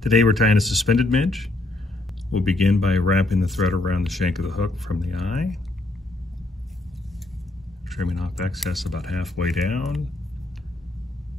Today we're tying a suspended midge. We'll begin by wrapping the thread around the shank of the hook from the eye, trimming off excess about halfway down,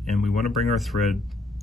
and we want to bring our thread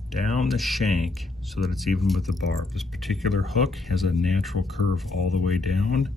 down the shank so that it's even with the barb. This particular hook has a natural curve all the way down,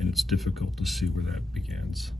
and it's difficult to see where that begins.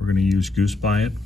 We're going to use goose biot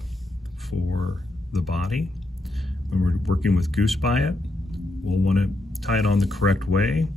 for the body. When we're working with goose biot, we'll want to tie it on the correct way.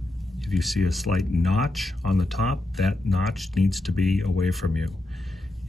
If you see a slight notch on the top, that notch needs to be away from you.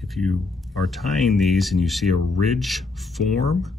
If you are tying these and you see a ridge form,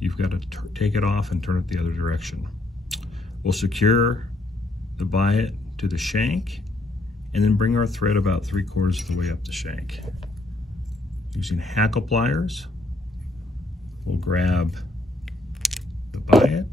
you've got to take it off and turn it the other direction. We'll secure the biot to the shank and then bring our thread about three quarters of the way up the shank. Using hackle pliers, we'll grab the biot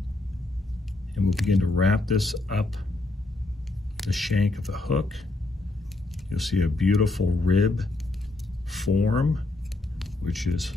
and we'll begin to wrap this up the shank of the hook. You'll see a beautiful rib form, which is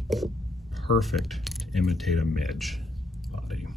perfect to imitate a midge body.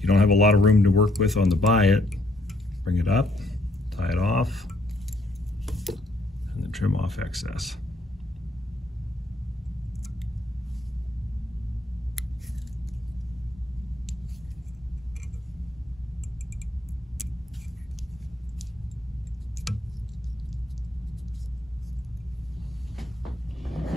You don't have a lot of room to work with on the biot. Bring it up, tie it off, and then trim off excess.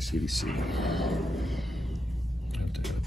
CDC.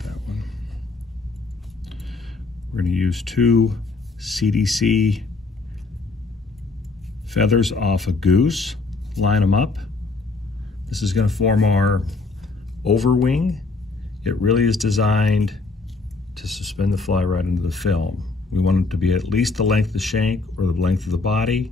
That one. We're going to use two CDC feathers off a goose, line them up. This is going to form our overwing. It really is designed to suspend the fly right into the film. We want it to be at least the length of the shank or the length of the body,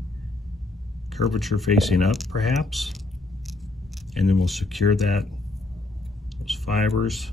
curvature facing up perhaps and then we'll secure that, those fibers,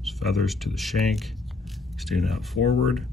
those feathers to the shank, extend out forward,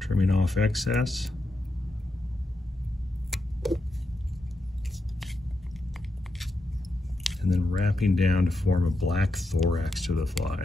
trimming off excess. And then wrapping down to form a black thorax to the fly.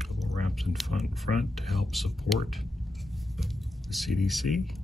Couple wraps in front, front to help support the CDC.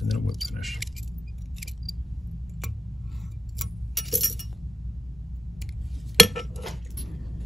And then a whip finish.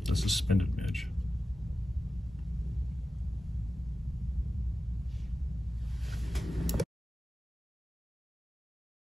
The suspended midge.